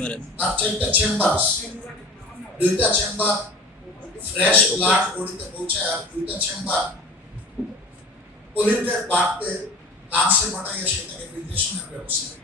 মেরে তার চারটা চেম্বার দুইটা চেম্বার ফ্রেশ ব্লাড বডিতে পৌঁছায় আর দুইটা চেম্বার পলিউটেড ব্লাডকে লাংসে পাঠাইয়া সেটাকে ফিল্ট্রেশনের ব্যবস্থা।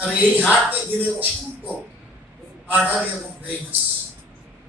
আর এই হার্টকে ঘিরে অসংখ্য আর্টারি এবং ভেইন আছে।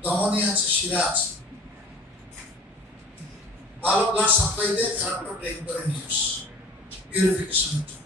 ধমনী আছে শিরা আছে। ভালো ব্লাড সাপ্লাই দিয়ে খারাপটা ড্রেন করে নিয়ে আসে। পিউরিফিকেশনের জন্য।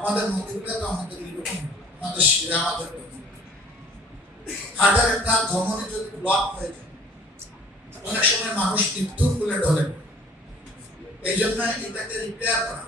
আমাদের নদীগুলো তো আমাদের এরকম আমাদের শিরা আমাদের হার্টের একটা ধমনী যদি ব্লক হয়ে যায়, অনেক সময় মানুষ কুলে ঢলে। এই জন্য এটাকে রিপেয়ার করা।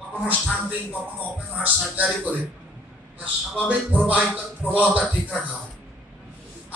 কখনো স্টান্টিং কখনো ওপেন হার্ট সার্জারি করে তার স্বাভাবিক প্রবাহিত প্রবাহতা ঠিক রাখা হয়।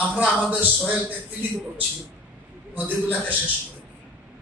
আমরা আমাদের সয়েলকে ক্লিন করছি, নদীগুলোকে শেষ করে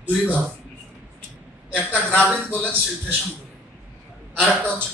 দুইভাবে। একটা গ্রামীণ বলেন সিলট্রেশন বলে আরেকটা হচ্ছে,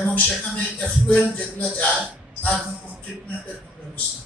এবং সেখানে এফ্লুয়েন্ট যেগুলো যায়, তার কোনো ট্রিটমেন্টের কোনো ব্যবস্থা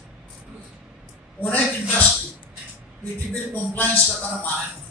অনেক ইন্ডাস্ট্রি পৃথিবীর কমপ্লায়েন্সটা তারা মানে না।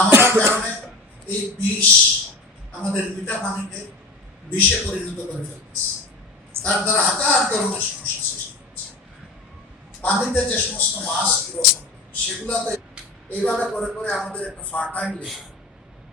আমার কারণে এই বিষ আমাদের মিঠা পানিকে বিষে পরিণত করে ফেলতেছে। তার দ্বারা হাজার ধরনের সমস্যা সৃষ্টি হচ্ছে। পানিতে যে সমস্ত মাছ সেগুলোতে এইভাবে করে করে আমাদের একটা ফার্টাইল লেখা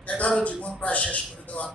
এটারও জীবন প্রায় শেষ করে দেওয়া।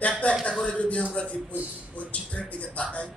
একটা একটা করে যদি আমরা বৈ- বৈচিত্র্যের দিকে তাকাই,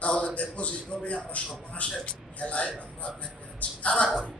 তাহলে দেখব যে এইভাবে আমরা সর্বনাশের খেলায় আমরা মেতে আছি। কারা করি?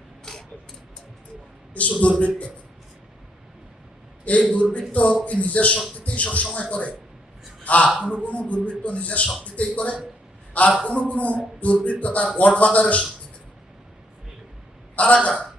কিছু দুর্বৃত্ত। এই দুর্বৃত্ত কি নিজের শক্তিতেই সবসময় করে? আর কোনো কোনো দুর্বৃত্ত নিজের শক্তিতেই করে, আর কোনো কোনো দুর্বৃত্ত তার গডফাদারের শক্তিতে। তারা কারা?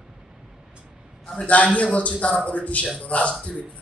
আমি দায় নিয়ে বলছি, তারা পলিটিশিয়ান রাজনীতিবিদ না।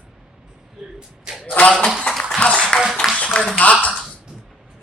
না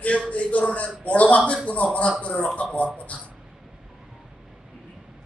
কেউ এই ধরনের বড় মাপের কোনো অপরাধ করে রক্ষা পাওয়ার কথা না।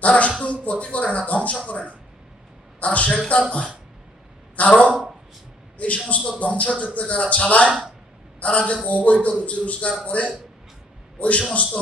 তারা শুধু ক্ষতি করে না, ধ্বংস করে না। তারা শেল্টার পায় কারণ এই সমস্ত ধ্বংসযজ্ঞ যারা চালায়, তারা যে অবৈধ রুচি রোজগার করে, ওই সমস্ত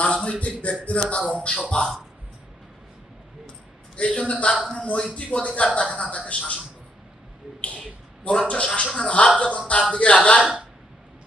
রাজনৈতিক ব্যক্তিরা তার অংশ পায়। এই জন্য তার কোনো নৈতিক অধিকার থাকে না, তাকে শাসন করে বরঞ্চ শাসনের হাত যখন তার দিকে আগায়,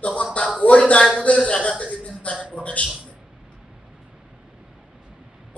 তখন তার ওই দায়বোধের জায়গা থেকে তিনি তাকে প্রোটেকশন দেন।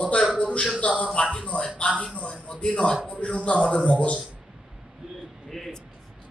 অতএব পলিউশন তো আমার মাটি নয়, পানি নয়, নদী নয় পলিউশন তো আমাদের মগজে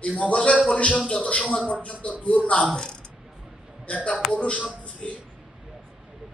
এই মগজের পলিউশন যত সময় পর্যন্ত দূর না হবে একটা পলিউশন ফ্রি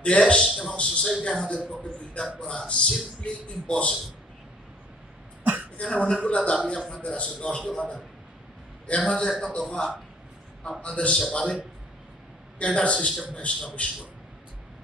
দেশ এবং সোসাইটি আমাদের পক্ষে বিল্ড আপ করা সিম্পলি ইম্পসিবল এখানে অনেকগুলো দাবি আপনাদের আছে দশ দফা দাবি এর মাঝে একটা দফা আপনাদের সেপারেট ক্যাডার সিস্টেমটা এস্টাবলিশ করে।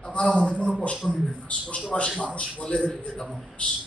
আপনারা মনে কোনো কষ্ট নেবেন না, স্পষ্টভাষী মানুষ বলে ফেলি যেটা মনে আসছে।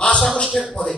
পাঁচ আগস্টের পরে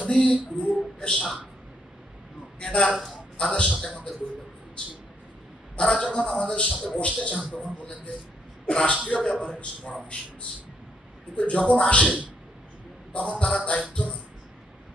অনেক গ্রুপ পেশা ক্যাডার তাদের সাথে আমাদের বৈঠক হয়েছে, তারা যখন আমাদের সাথে বসতে চান, তখন বলেন যে রাষ্ট্রীয় ব্যাপারে কিছু পরামর্শ আছে। কিন্তু যখন আসেন তখন তারা দায়িত্ব নেন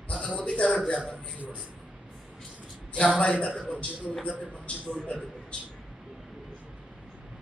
তাদের অধিকারের ব্যাপার নিয়ে লড়ে যে আমরা এটাতে বঞ্চিত, ওইটাতে বঞ্চিত ওইটাতে বঞ্চিত।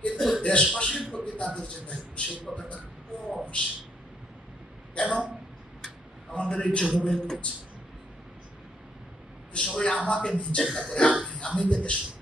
কিন্তু দেশবাসীর প্রতি তাদের যে দায়িত্ব, সেই কথাটা কম আসে কেন? আমাদের এই জলবায়ু হচ্ছে সবাই আমাকে নিয়ে চিন্তা করে আমি আমি দেখে শুনি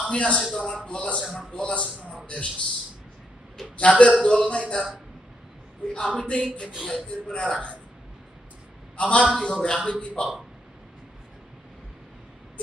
আমি আছি তো আমার দল আছে, আমার দল আছে তো আমার দেশ আছে। যাদের দল নাই তার ওই আমিতেই থেকে এরপরে আর আগায়। আমার কি হবে, আমি কি পাবো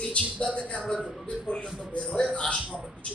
এই চিন্তা থেকে আমরা যতদিন পর্যন্ত বের হয়ে আসব, আমরা কিছু।